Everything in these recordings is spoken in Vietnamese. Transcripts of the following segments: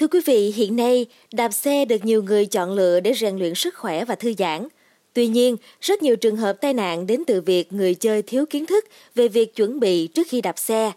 Thưa quý vị, hiện nay đạp xe được nhiều người chọn lựa để rèn luyện sức khỏe và thư giãn. Tuy nhiên, rất nhiều trường hợp tai nạn đến từ việc người chơi thiếu kiến thức về việc chuẩn bị trước khi đạp xe.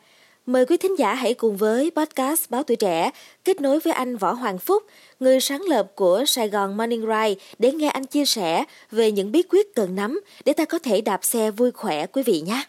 Mời quý thính giả hãy cùng với podcast Báo Tuổi Trẻ kết nối với anh Võ Hoàng Phúc, người sáng lập của Sài Gòn Morning Ride để nghe anh chia sẻ về những bí quyết cần nắm để ta có thể đạp xe vui khỏe quý vị nhé.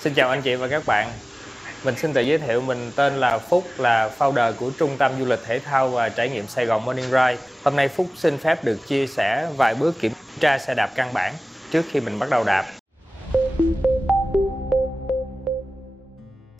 Xin chào anh chị và các bạn. Mình xin tự giới thiệu mình tên là Phúc là founder của Trung tâm Du lịch Thể thao và Trải nghiệm Sài Gòn Morning Ride. Hôm nay Phúc xin phép được chia sẻ vài bước kiểm tra xe đạp căn bản trước khi mình bắt đầu đạp.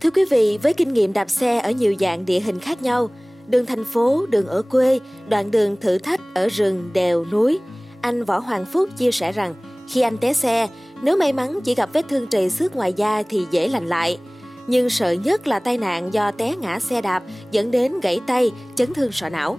Thưa quý vị, với kinh nghiệm đạp xe ở nhiều dạng địa hình khác nhau, đường thành phố, đường ở quê, đoạn đường thử thách ở rừng, đèo, núi, anh Võ Hoàng Phúc chia sẻ rằng khi anh té xe, nếu may mắn chỉ gặp vết thương trầy xước ngoài da thì dễ lành lại. Nhưng sợ nhất là tai nạn do té ngã xe đạp dẫn đến gãy tay, chấn thương sọ não.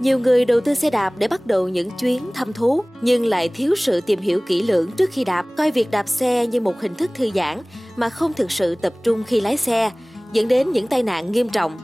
Nhiều người đầu tư xe đạp để bắt đầu những chuyến thăm thú nhưng lại thiếu sự tìm hiểu kỹ lưỡng trước khi đạp, coi việc đạp xe như một hình thức thư giãn mà không thực sự tập trung khi lái xe, dẫn đến những tai nạn nghiêm trọng.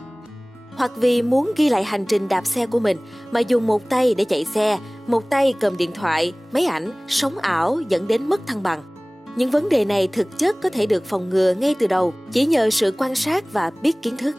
Hoặc vì muốn ghi lại hành trình đạp xe của mình mà dùng một tay để chạy xe, một tay cầm điện thoại, máy ảnh, sống ảo dẫn đến mất thăng bằng. Những vấn đề này thực chất có thể được phòng ngừa ngay từ đầu chỉ nhờ sự quan sát và biết kiến thức.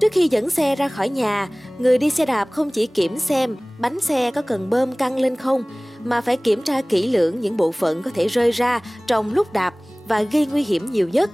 Trước khi dẫn xe ra khỏi nhà, người đi xe đạp không chỉ kiểm xem bánh xe có cần bơm căng lên không, mà phải kiểm tra kỹ lưỡng những bộ phận có thể rơi ra trong lúc đạp và gây nguy hiểm nhiều nhất.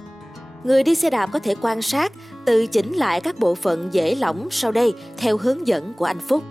Người đi xe đạp có thể quan sát, tự chỉnh lại các bộ phận dễ lỏng sau đây theo hướng dẫn của anh Phúc.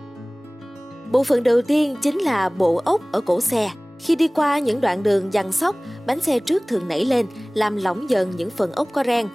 Bộ phận đầu tiên chính là bộ ốc ở cổ xe. Khi đi qua những đoạn đường dằn sóc, bánh xe trước thường nảy lên, làm lỏng dần những phần ốc có ren.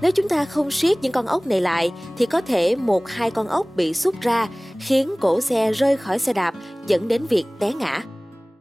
Nếu chúng ta không siết những con ốc này lại thì có thể một hai con ốc bị xúc ra khiến cổ xe rơi khỏi xe đạp dẫn đến việc té ngã.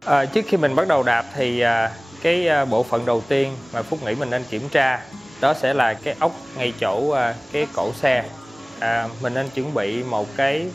À, trước khi mình bắt đầu đạp thì à, cái à, bộ phận đầu tiên mà Phúc nghĩ mình nên kiểm tra đó sẽ là cái ốc ngay chỗ à, cái cổ xe. À, mình nên chuẩn bị một cái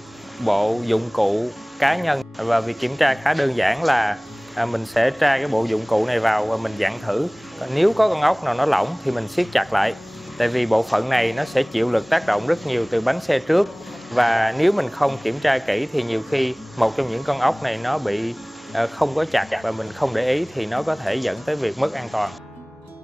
bộ dụng cụ cá nhân và việc kiểm tra khá đơn giản là à, mình sẽ tra cái bộ dụng cụ này vào và mình dặn thử. Nếu có con ốc nào nó lỏng thì mình siết chặt lại. Tại vì bộ phận này nó sẽ chịu lực tác động rất nhiều từ bánh xe trước. Và nếu mình không kiểm tra kỹ thì nhiều khi một trong những con ốc này nó bị à, không có chặt và mình không để ý thì nó có thể dẫn tới việc mất an toàn.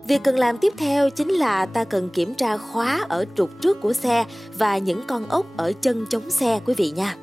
Việc cần làm tiếp theo chính là ta cần kiểm tra khóa ở trục trước của xe và những con ốc ở chân chống xe quý vị nha.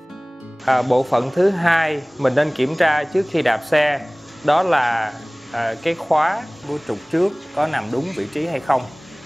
À, bộ phận thứ hai mình nên kiểm tra trước khi đạp xe đó là à, cái khóa của trục trước có nằm đúng vị trí hay không.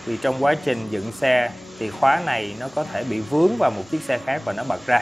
Vì trong quá trình dựng xe thì khóa này nó có thể bị vướng vào một chiếc xe khác và nó bật ra.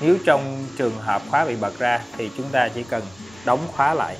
Nếu trong trường hợp khóa bị bật ra thì chúng ta chỉ cần đóng khóa lại.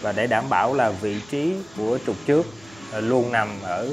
Và để đảm bảo là vị trí của trục trước à, luôn nằm ở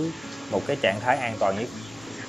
một cái trạng thái an toàn nhất.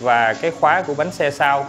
Và cái khóa của bánh xe sau.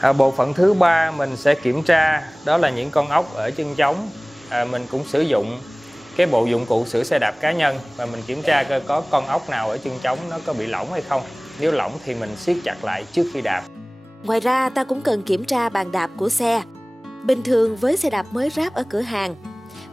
À, bộ phận thứ ba mình sẽ kiểm tra. Đó là những con ốc ở chân trống à, mình cũng sử dụng cái bộ dụng cụ sửa xe đạp cá nhân và mình kiểm tra coi có con ốc nào ở chân trống nó có bị lỏng hay không nếu lỏng thì mình siết chặt lại trước khi đạp Ngoài ra ta cũng cần kiểm tra bàn đạp của xe. Bình thường với xe đạp mới ráp ở cửa hàng,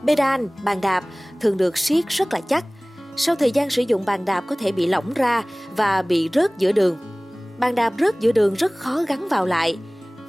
pedal, bàn đạp thường được siết rất là chắc. Sau thời gian sử dụng bàn đạp có thể bị lỏng ra và bị rớt giữa đường. Bàn đạp rớt giữa đường rất khó gắn vào lại.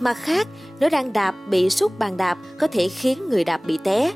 Mặt khác, nếu đang đạp bị xúc bàn đạp có thể khiến người đạp bị té.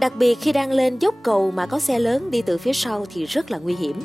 Đặc biệt khi đang lên dốc cầu mà có xe lớn đi từ phía sau thì rất là nguy hiểm.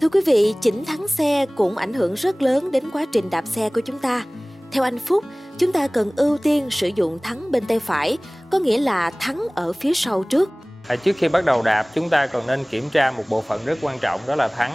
Thưa quý vị, chỉnh thắng xe cũng ảnh hưởng rất lớn đến quá trình đạp xe của chúng ta. Theo anh Phúc, chúng ta cần ưu tiên sử dụng thắng bên tay phải, có nghĩa là thắng ở phía sau trước. À, trước khi bắt đầu đạp chúng ta còn nên kiểm tra một bộ phận rất quan trọng đó là thắng.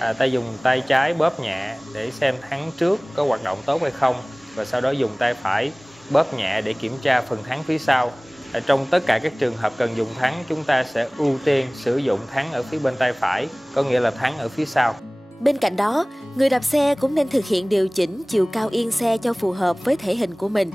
À, ta dùng tay trái bóp nhẹ để xem thắng trước có hoạt động tốt hay không và sau đó dùng tay phải bóp nhẹ để kiểm tra phần thắng phía sau. Ờ, trong tất cả các trường hợp cần dùng thắng chúng ta sẽ ưu tiên sử dụng thắng ở phía bên tay phải, có nghĩa là thắng ở phía sau. Bên cạnh đó, người đạp xe cũng nên thực hiện điều chỉnh chiều cao yên xe cho phù hợp với thể hình của mình.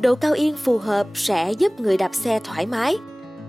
Độ cao yên phù hợp sẽ giúp người đạp xe thoải mái.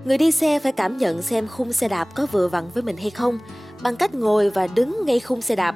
Người đi xe phải cảm nhận xem khung xe đạp có vừa vặn với mình hay không, bằng cách ngồi và đứng ngay khung xe đạp.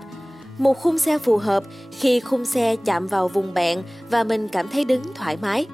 Một khung xe phù hợp khi khung xe chạm vào vùng bẹn và mình cảm thấy đứng thoải mái.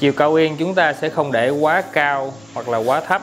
Chiều cao yên chúng ta sẽ không để quá cao hoặc là quá thấp.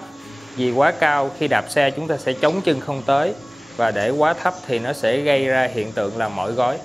Vì quá cao khi đạp xe chúng ta sẽ chống chân không tới và để quá thấp thì nó sẽ gây ra hiện tượng là mỏi gối.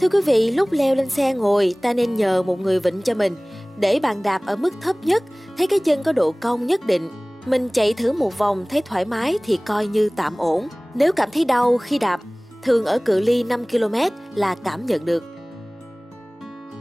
Thưa quý vị, lúc leo lên xe ngồi, ta nên nhờ một người vịnh cho mình, để bàn đạp ở mức thấp nhất, thấy cái chân có độ cong nhất định. Mình chạy thử một vòng thấy thoải mái thì coi như tạm ổn. Nếu cảm thấy đau khi đạp, thường ở cự ly 5 km là cảm nhận được.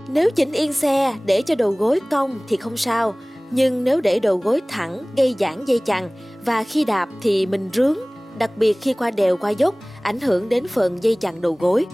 Nếu chỉnh yên xe để cho đầu gối cong thì không sao, nhưng nếu để đầu gối thẳng gây giãn dây chằng và khi đạp thì mình rướng, đặc biệt khi qua đèo qua dốc, ảnh hưởng đến phần dây chằng đầu gối.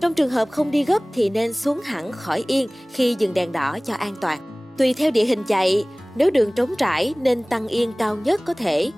Trong trường hợp không đi gấp thì nên xuống hẳn khỏi yên khi dừng đèn đỏ cho an toàn. Tùy theo địa hình chạy, nếu đường trống trải nên tăng yên cao nhất có thể.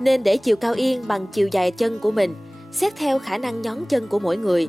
Nên để chiều cao yên bằng chiều dài chân của mình, xét theo khả năng nhón chân của mỗi người.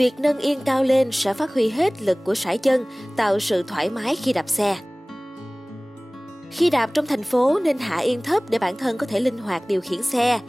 Việc nâng yên cao lên sẽ phát huy hết lực của sải chân, tạo sự thoải mái khi đạp xe. Khi đạp trong thành phố nên hạ yên thấp để bản thân có thể linh hoạt điều khiển xe.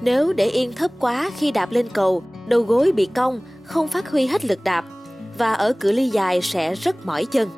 Nếu để yên thấp quá khi đạp lên cầu, đầu gối bị cong, không phát huy hết lực đạp và ở cự ly dài sẽ rất mỏi chân.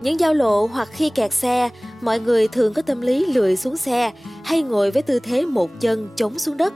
Những giao lộ hoặc khi kẹt xe, mọi người thường có tâm lý lười xuống xe hay ngồi với tư thế một chân chống xuống đất.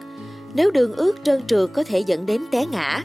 Nếu đường ướt trơn trượt có thể dẫn đến té ngã.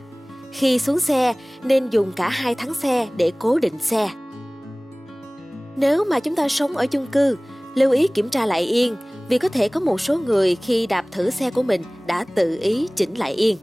Khi xuống xe nên dùng cả hai thắng xe để cố định xe. Nếu mà chúng ta sống ở chung cư, lưu ý kiểm tra lại yên vì có thể có một số người khi đạp thử xe của mình đã tự ý chỉnh lại yên.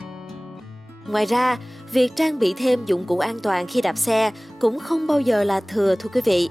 Ngoài ra, việc trang bị thêm dụng cụ an toàn khi đạp xe cũng không bao giờ là thừa thưa quý vị.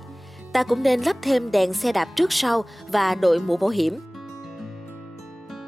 Ta cũng nên lắp thêm đèn xe đạp trước sau và đội mũ bảo hiểm.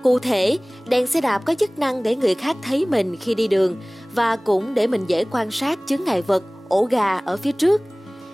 Cụ thể, đèn xe đạp có chức năng để người khác thấy mình khi đi đường và cũng để mình dễ quan sát chướng ngại vật, ổ gà ở phía trước.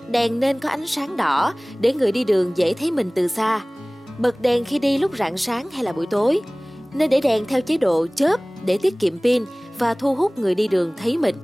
Đèn nên có ánh sáng đỏ để người đi đường dễ thấy mình từ xa. Bật đèn khi đi lúc rạng sáng hay là buổi tối. Nên để đèn theo chế độ chớp để tiết kiệm pin và thu hút người đi đường thấy mình.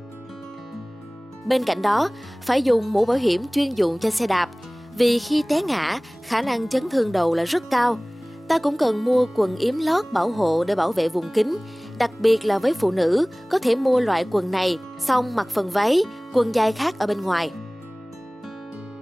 Bên cạnh đó, phải dùng mũ bảo hiểm chuyên dụng cho xe đạp, vì khi té ngã, khả năng chấn thương đầu là rất cao. Ta cũng cần mua quần yếm lót bảo hộ để bảo vệ vùng kính, đặc biệt là với phụ nữ, có thể mua loại quần này, xong mặc phần váy, quần dài khác ở bên ngoài.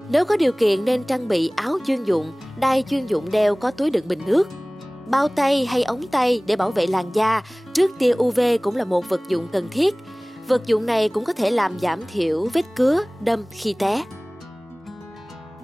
Nếu có điều kiện nên trang bị áo chuyên dụng, đai chuyên dụng đeo có túi đựng bình nước, Bao tay hay ống tay để bảo vệ làn da trước tia UV cũng là một vật dụng cần thiết. Vật dụng này cũng có thể làm giảm thiểu vết cứa, đâm khi té.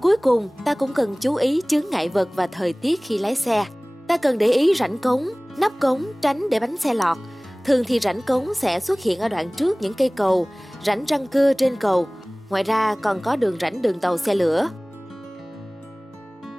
Cuối cùng, ta cũng cần chú ý chướng ngại vật và thời tiết khi lái xe. Ta cần để ý rãnh cống, nắp cống tránh để bánh xe lọt. Thường thì rãnh cống sẽ xuất hiện ở đoạn trước những cây cầu, rãnh răng cưa trên cầu. Ngoài ra còn có đường rãnh đường tàu xe lửa.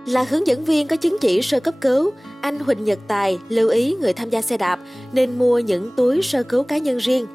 Là hướng dẫn viên có chứng chỉ sơ cấp cứu, anh Huỳnh Nhật Tài lưu ý người tham gia xe đạp nên mua những túi sơ cứu cá nhân riêng.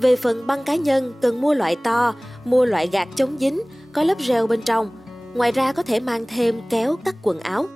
Về phần băng cá nhân cần mua loại to, mua loại gạt chống dính, có lớp rêu bên trong. Ngoài ra có thể mang thêm kéo cắt quần áo.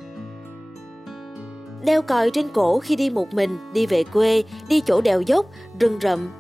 Đeo còi trên cổ khi đi một mình, đi về quê, đi chỗ đèo dốc, rừng rậm.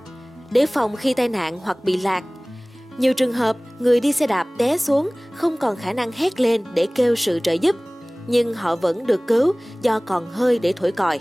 Để phòng khi tai nạn hoặc bị lạc. Nhiều trường hợp, người đi xe đạp té xuống không còn khả năng hét lên để kêu sự trợ giúp nhưng họ vẫn được cứu do còn hơi để thổi còi.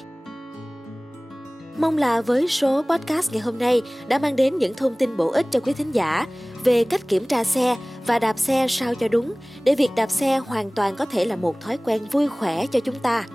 Mong là với số podcast ngày hôm nay đã mang đến những thông tin bổ ích cho quý thính giả về cách kiểm tra xe và đạp xe sao cho đúng, để việc đạp xe hoàn toàn có thể là một thói quen vui khỏe cho chúng ta.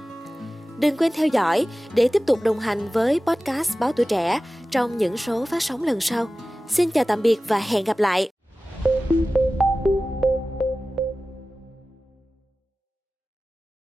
Đừng quên theo dõi để tiếp tục đồng hành với podcast Báo Tuổi Trẻ trong những số phát sóng lần sau. Xin chào tạm biệt và hẹn gặp lại!